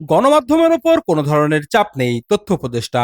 গণমাধ্যমের ওপর কোনো ধরনের চাপ নেই, তথ্য উপদেষ্টা।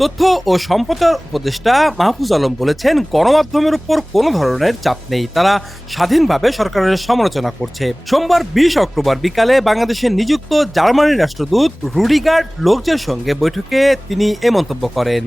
তথ্য ও সম্প্রচার উপদেষ্টা মাহফুজ আলম বলেছেন, গণমাধ্যমের উপর কোনো ধরনের চাপ নেই। তারা স্বাধীনভাবে সরকারের সমালোচনা করছে। সোমবার বিশ অক্টোবর বিকালে বাংলাদেশে নিযুক্ত জার্মানির রাষ্ট্রদূত রুডিগার্ড লোকজের সঙ্গে বৈঠকে তিনি এ মন্তব্য করেন।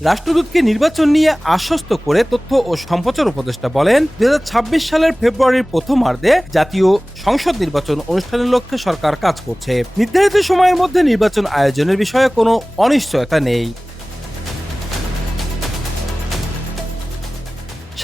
রাষ্ট্রদূতকে নির্বাচন নিয়ে আশ্বস্ত করে তথ্য ও সম্প্রচার উপদেষ্টা বলেন, দুই হাজার ছাব্বিশ সালের ফেব্রুয়ারির প্রথমার্ধে জাতীয় সংসদ নির্বাচন অনুষ্ঠানের লক্ষ্যে সরকার কাজ করছে। নির্ধারিত সময়ের মধ্যে নির্বাচন আয়োজনের বিষয়ে কোনো অনিশ্চয়তা নেই।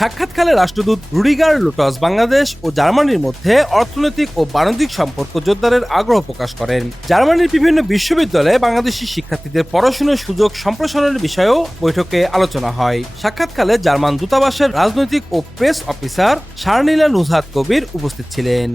সাক্ষাৎকালে রাষ্ট্রদূত রুডিগার লোটস বাংলাদেশ ও জার্মানির মধ্যে অর্থনৈতিক ও বাণিজ্যিক সম্পর্ক জোরদারের আগ্রহ প্রকাশ করেন। জার্মানির বিভিন্ন বিশ্ববিদ্যালয়ে বাংলাদেশি শিক্ষার্থীদের পড়াশোনার সুযোগ সম্প্রসারণের বিষয়েও বৈঠকে আলোচনা হয়। সাক্ষাৎকালে জার্মান দূতাবাসের রাজনৈতিক ও প্রেস অফিসার শারনীলা নুজহাত কবির উপস্থিত ছিলেন।